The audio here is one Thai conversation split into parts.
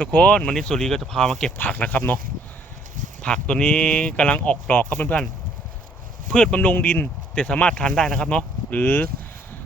ทุกคนวันนี้สุรีก็จะพามาเก็บผักนะครับเนาะผักตัวนี้กำลังออกดอกครับเพื่อนๆพืชบำรุงดินแต่สามารถทานได้นะครับเนาะหรือ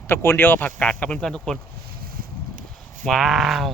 ตระกูลเดียวกับผักกาดครับเพื่อนๆทุกคน ว้าว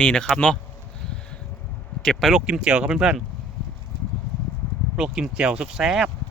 นี่นะครับเนาะเก็บไปลวกจิ้มเจียวครับเพื่อนๆลวกจิ้มเจียวแซ่บๆ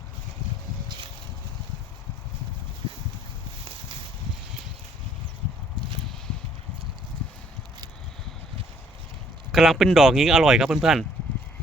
กำลังเป็นดอกนี้อร่อยครับเพื่อน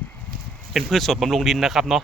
ๆ เป็นพืชสดบำรุงดินนะครับเนาะ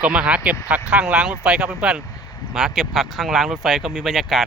ก็มาหาเก็บผักข้างรางรถไฟครับเพื่อนๆมาเก็บผักข้างรางรถไฟก็มีบรรยากาศ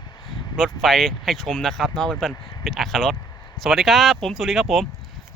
รถไฟให้ชมนะครับเนาะเพื่อนๆเป็นอัครรถสวัสดีครับผมสุริครับผม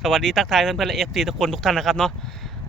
สวัสดีทักทายเพื่อนๆและเอฟซีทุกคนทุกท่านนะครับเนาะ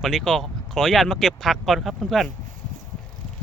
วันนี้ก็ขออนุญาตมาเก็บผักก่อนครับเพื่อน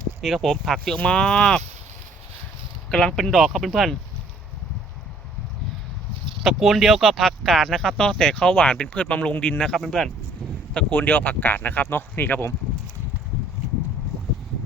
ๆนี่ครับผมผักเยอะมากกำลังเป็นดอกครับเพื่อนๆตระกูลเดียวกับผักกาดนะครับเนาะแต่เขาหวานเป็นพืชบำรุงดินนะครับเพื่อนๆตระกูลเดียวผักกาดนะครับเนาะนี่ครับผม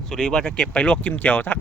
สุริว่าจะเก็บไปลวกจิ้มเจียวสัก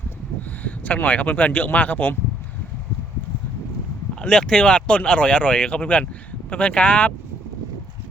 สักหน่อยครับเพื่อนๆเยอะมากครับผม เลือกที่ว่าต้นอร่อยอร่อยๆครับเพื่อนๆเพื่อนๆครับ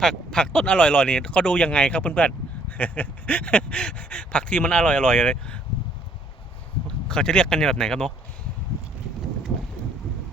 ผักผักต้นอร่อยๆนี่เขาดูยังไงครับเพื่อนๆ ผักที่มันอร่อยๆเลยเขาจะเรียกกันแบบไหนครับเนาะ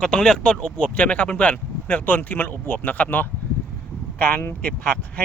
ก็ต้องเลือกต้นอบอวบใช่ไหมครับเพื่อนๆเลือกต้นที่มันอบอวบนะครับเนาะการเก็บผักให้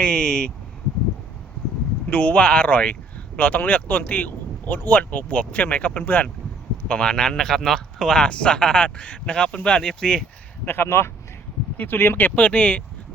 ดูว่าอร่อย เราต้องเลือกต้นที่อ้วนๆอบอวบใช่ไหมครับเพื่อนๆประมาณนั้นนะครับเนาะว่าซาดนะครับเพื่อนๆเอฟซีนะครับเนาะที่สุรินทร์มาเก็บพืชนี่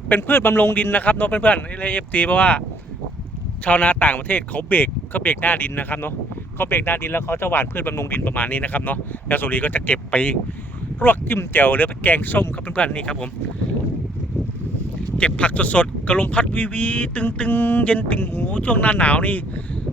เป็นพืชบำรุงดินนะครับเนาะเพื่อนๆเลยเอฟซีเพราะว่า ชาวนาต่างประเทศเขาเบรกเขาเบรกหน้าดินนะครับเนาะเขาเบรกหน้าดินแล้วเขาจะหว่านพืชบำรุงดินประมาณนี้นะครับเนาะแล้วสุรีก็จะเก็บไปลวกจิ้มแจ่วหรือไปแกงส้มครับเพื่อนๆนี่ครับผมเก็บผักสดๆกระลมพัดวีวีตึงๆ เย็นติ่งหูช่วงหน้าหนาวนี่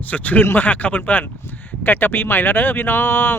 สดชื่นมากครับเพื่อนๆใกล้จะปีใหม่แล้วเด้อพี่น้อง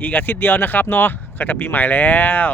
อีกอาทิตย์เดียวนะครับเนาะก็จะปีใหม่แล้ว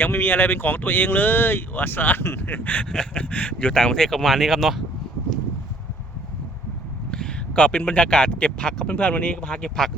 ยังไม่มีอะไรเป็นของตัวเองเลยวาซันอยู่ต่างประเทศก็ประมาณนี้ครับเนาะก็เป็นบรรยากาศเก็บผักครับเพื่อนๆวันนี้ก็พาเก็บผัก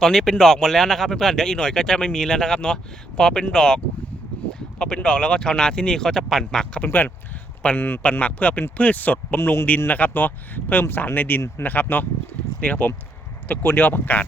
ตอนนี้เป็นดอกหมดแล้วนะครับเพื่อนๆเดี๋ยวอีกหน่อยก็จะไม่มีแล้วนะครับเนาะพอเป็นดอก พอเป็นดอกแล้วก็ชาวนาที่นี่เขาจะปั่นหมักครับเพื่อนๆปั่นปั่นหมักเพื่อเป็นพืชสดบำรุงดินนะครับเนาะเพิ่มสารในดินนะครับเนาะนี่ครับผมตระกูลเดียวกับผักกาด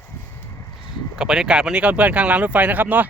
กับบรรยากาศวันนี้ก็เพื่อนข้างรางรถไฟนะครับเนาะ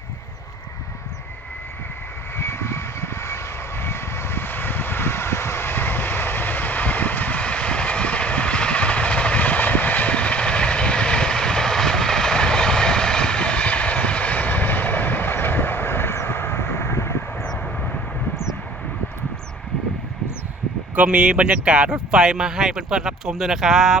ก็มีบรรยากาศรถไฟมาให้เพื่อนๆรับชมด้วยนะครับ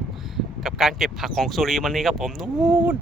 กับการเก็บผักของสุรีวันนี้ครับผมนู่น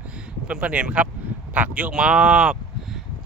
เพื่อนๆเห็นไหมครับ ผักเยอะมาก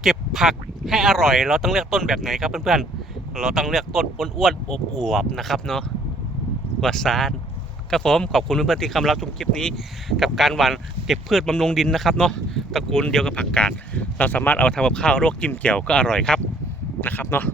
เก็บผักให้อร่อย เราต้องเลือกต้นแบบไหนครับเพื่อนๆเราต้องเลือกต้นอ้วนๆอวบๆนะครับเนาะวาซานครับผมขอบคุณเพื่อนๆที่เข้ามารับชมคลิปนี้ กับการหว่านเก็บพืชบำรุงดินนะครับเนาะตระกูลเดียวกับผักกาดเราสามารถเอาทำกับข้าวลวกจิ้มเจียวก็อร่อยครับนะครับเนาะ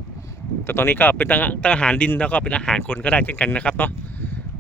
แต่ตอนนี้ก็เป็นตั้งตั้งอาหารดินแล้วก็เป็นอาหารคนก็ได้เช่นกันนะครับเนาะ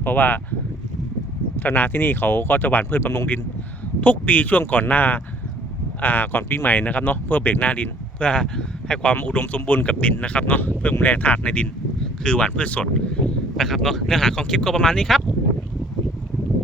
เพราะว่าชาวนาที่นี่เขาก็จะหว่านพืชบำรุงดิน ทุกปีช่วงก่อนหน้าอ่าก่อนปีใหม่นะครับเนาะเพื่อเบรกหน้าดิน เพื่อให้ความอุดมสมบูรณ์กับดินนะครับเนาะเพิ่มแร่ธาตุในดิน คือหว่านพืชสดนะครับเนาะเนื้อหาของคลิปก็ประมาณนี้ครับ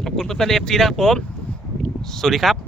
ขอบคุณเพื่อนๆเอฟซีนะครับผมสวัสดีครับ